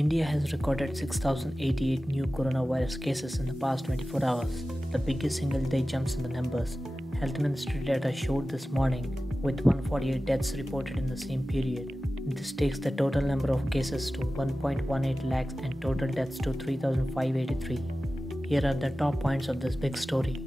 India has recorded 6,088 new coronavirus cases in the past 24 hours, the biggest single day jumps in the numbers. Health Ministry data showed this morning, with 148 deaths reported in the same period. This takes the total number of cases to 1.18 lakhs and total deaths to 3,583. Here are the top points of this big story.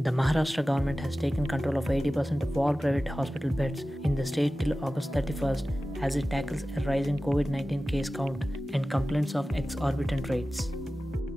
The Maharashtra government has taken control of 80% of all private hospital beds in the state till August 31st as it tackles a rising COVID 19 case count and complaints of exorbitant rates.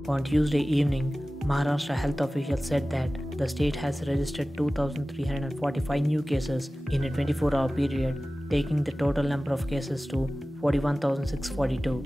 On Tuesday evening, Maharashtra health officials said that the state has registered 2,345 new cases in a 24 hour period, taking the total number of cases to 41,642.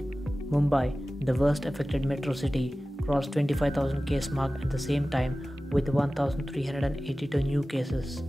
Mumbai, the worst affected metro city, crossed 25,000 case mark at the same time with 1,382 new cases.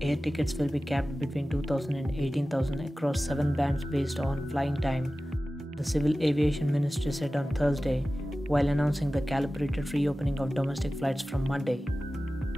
Air tickets will be capped between 2,000 and 18,000 across seven bands based on flying time, the Civil Aviation Ministry said on Thursday while announcing the calibrated reopening of domestic flights from Monday.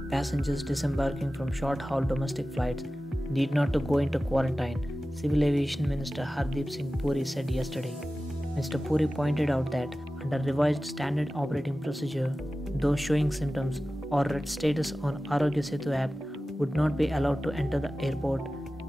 Passengers disembarking from short haul domestic flights need not to go into quarantine, Civil Aviation Minister Hardeep Singh Puri said yesterday. Mr. Puri pointed out that under revised standard operating procedure, those showing symptoms or red status on Aarogya Setu app would not be allowed to enter the airport,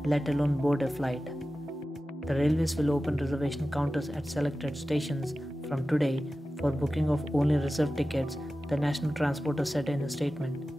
let alone board a flight. The railways will open reservation counters at selected stations from today for booking of only reserved tickets, the national transporter said in a statement.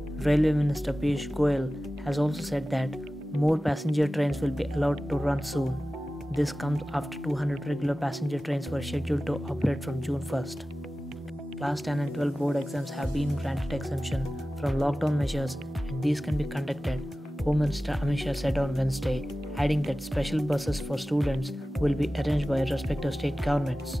Railway Minister Piyush Goyal has also said that more passenger trains will be allowed to run soon. This comes after 200 regular passenger trains were scheduled to operate from June 1st. Class 10 and 12 board exams have been granted exemption from lockdown measures and these can be conducted, Home Minister Amit Shah said on Wednesday, adding that special buses for students will be arranged by respective state governments.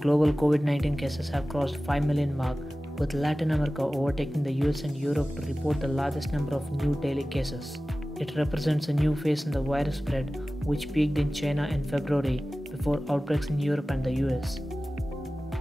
Global COVID-19 cases have crossed 5 million mark with Latin America overtaking the US and Europe to report the largest number of new daily cases. It represents a new phase in the virus spread which peaked in China in February before outbreaks in Europe and the US.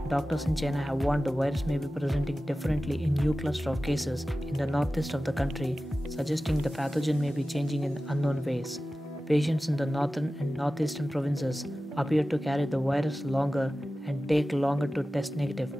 Doctors in China have warned the virus may be presenting differently in new cluster of cases in the northeast of the country, suggesting the pathogen may be changing in unknown ways. Patients in the northern and northeastern provinces appear to carry the virus longer and take longer to test negative.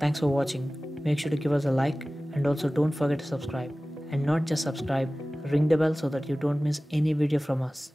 Thanks for watching. Make sure to give us a like and also don't forget to subscribe. And not just subscribe, ring the bell so that you don't miss any video from us.